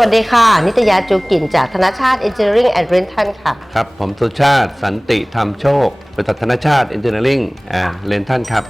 วัสดีค่ะ นิตยาจูกินจากธนชาติ Engineering and Rental ค่ะ ครับ ผมสุชาติสันติธรรมโชคบริษัทธนชาติ e n g i n e e r i n g อ่าเลนท่านครับ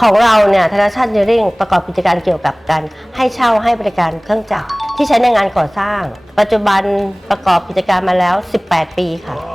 ของเราเนี่ยธนชาติ Engineering ประกอบกิจการเกี่ยวกับการให้เช่าให้บริการเครื่องจักรที่ใช้ในงานก่อสร้าง ปัจจุบันประกอบกิจการมาแล้ว 18 ปีค่ะ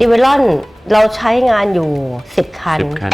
ดิวิลอนเราใช้งานอยู่ 10 คัน 10 คัน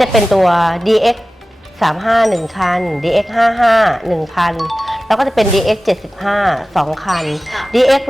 จะเป็นตัว DX 35 1 คัน DX 55 1 คัน แล้วก็จะเป็น DX 75 2 คัน DX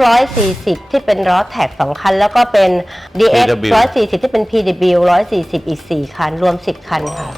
140 ที่เป็นล้อแท็ก 2 คัน แล้วก็เป็น DX PW 140 ที่เป็น PW 140 อีก 4 คัน รวม 10 คันค่ะ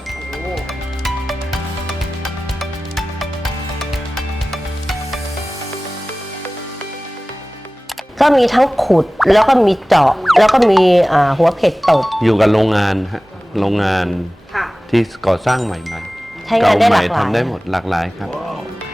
ก็มีทั้งขุดแล้วก็มีเจาะ แล้วก็มีอ่าหัวเพชรตบ อยู่กับโรงงานฮะโรงงานค่ะ ที่ก่อสร้างใหม่ใช้ๆงานได้หใหลาม่กหลายทำได้หมดหลากหลายครับ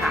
ค่ะ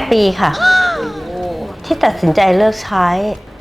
8ปีค่ะ ที่ตัดสินใจเลิกใช้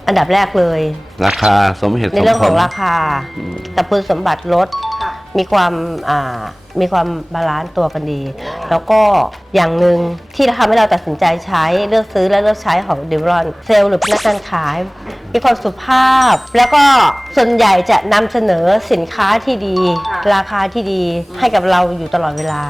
อันดับแรกเลย ราคาสมเหตุในสมเรื่องผขลองราคาอืมกับคุณสมบัติรถ ค่ะ มีความอ่า มีความบาลานซ์ตัวกันดี แล้วก็อย่างหนึ่งที่ทำให้เราตัดสินใจใช้เลือกซื้อและเลือกใช้ของดิวรอนเซลล์หรือพนักงานขาย มีความสุภาพ แล้วก็ส่วนใหญ่จะนำเสนอสินค้าที่ดี ราคาที่ดีให้กับเราอยู่ตลอดเวลา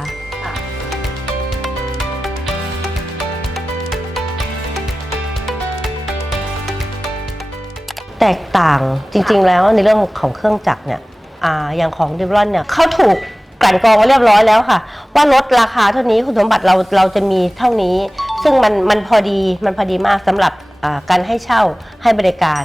แตกต่างจริงๆแล้วในเรื่องของเครื่องจักรเนี่ยออย่างของดิบรอนเนี่ยเขาถูก กลั่นกรองไว้เรียบร้อยแล้วค่ะ ว่าลดราคาเท่านี้คุณสมบัติเราเราจะมีเท่านี้ ซึ่งมันมันพอดีมันพอดีมากสำหรับอ่าการให้เช่าให้บริการ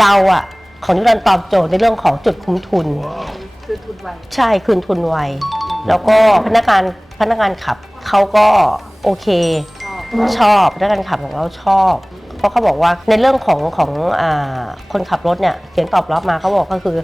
เราอะของดิบรอนตอบโจทย์ในเรื่องของจุดคุ้มทุน คือทุนไวใช่คืนทุนไวแล้วก็พนักงานพนักงานขับเขาก็โอเค ชอบชอบพนักงานขับของเราชอบ เพราะเขาบอกว่าในเรื่องของของอาคนขับรถเนี่ยเสียงตอบรับมาเขาบอกก็คือ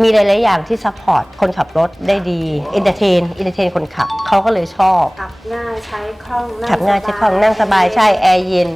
มีหลาย ๆ อย่างที่ซัพพอร์ตคนขับรถได้ดี เอนเตอร์เทน เอนเตอร์เทนคนขับเขาก็เลยชอบ ขับง่ายใช้คล่องนั่ขับง่ายใช้คล่องนั่งสบายใช่ แอร์เย็น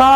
ก็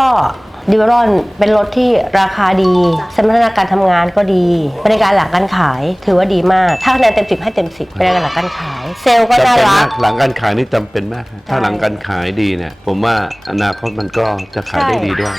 ดิวรอนเป็นรถที่ราคาดีสมรรถนะการทำงานก็ดีบริการหลังการขายถือว่าดีมาก ถ้าคะแนนเต็มสิบให้เต็มสิบบริการหลังการขาย เซลล์ก็จำน่าเป็นรัมากกหลังการขายนี่จำเป็นมากฮะถ้าใช่หลังการขายดีเนี่ย ผมว่าอนาคตมันก็จะขายได้ใช่ดีด้วย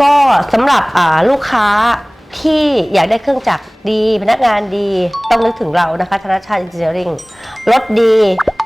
ก็สำหรับอ่าลูกค้า ที่อยากได้เครื่องจักรดี พนักงานดีต้องนึกถึงเรานะคะธนชาติ Engineering รถดี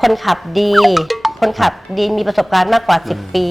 คนขับดี คนขับดีมีประสบการณ์มากกว่า 10 ปี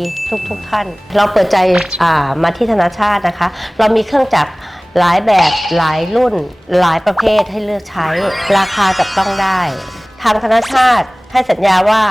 ทุกๆทท่าน เราเปิดใจอ่ามาที่ธนชาตินะคะ เรามีเครื่องจักรหลายแบบหลายรุ่น หลายประเภทให้เลือกใช้ราคาจับต้องได้ ทางธนชาติให้สัญญาว่า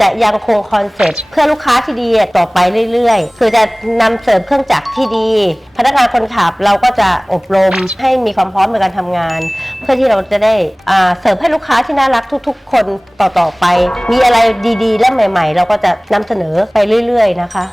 จะยังคงคอนเซ็ปต์เพื่อลูกค้าที่ดีต่อไปเรื่อยๆ คือจะนำเสริมเครื่องจักรที่ดี พนักงานคนขับเราก็จะอบรมให้มีความพร้อมในการทำงาน เพื่อที่เราจะได้อ่าเสิร์ฟให้ลูกค้าที่น่ารักทุก ๆ คนต่อๆไป มีอะไรดีๆ และใหม่ ๆ เราก็จะนำเสนอไปเรื่อย ๆ นะคะ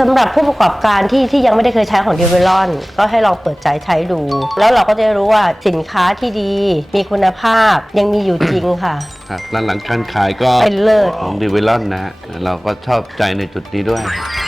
สำหรับผู้ประกอบการที่ที่ยังไม่ได้เคยใช้ของ d e v e l o n ก็ให้ลองเปิดใจใช้ดู แล้วเราก็จะรู้ว่าสินค้าที่ดี มีคุณภาพยังมีอยู่จริงค่ะ ครับแล้วหลังการขายก็เป็นเลิศ ของดิวิลอนนะฮะเราก็ชอบใจในจุดนี้ด้วยค